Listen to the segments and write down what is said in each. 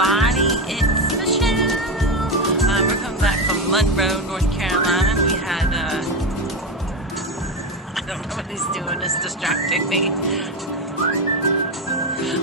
everybody. It's Michelle. Uh, we're coming back from Monroe, North Carolina. We had, uh, I don't know what he's doing, it's distracting me.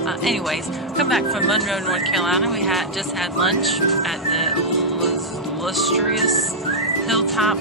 Uh, anyways, come back from Monroe, North Carolina. We had just had lunch at the Lustrous Hilltop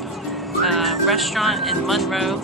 uh, restaurant in Monroe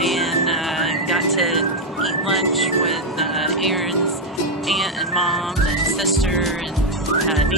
and uh, got to eat lunch with uh, Aaron's aunt and mom and sister and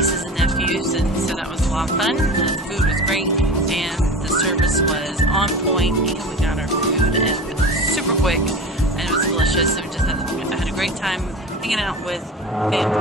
nieces and nephews, and so that was a lot of fun. The food was great, and the service was on point. And we got our food and super quick, and it was delicious. So we just had, I had a great time hanging out with family.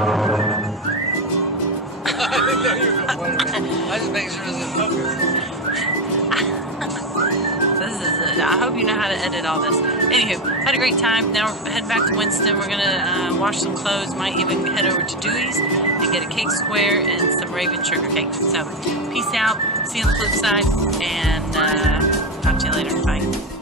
I didn't know you were going to play I just make sure it's in focus. This is it. I hope you know how to edit all this. Anywho, had a great time. Now we're heading back to Winston. We're gonna uh, wash some clothes. Might even head over to Dewey's and get a cake square and some Moravian sugar cake. So, peace out. See you on the flip side, and uh, talk to you later. Bye.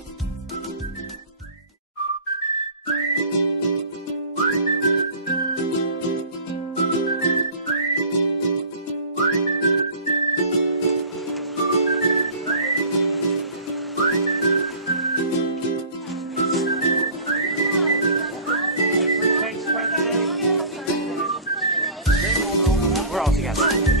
together.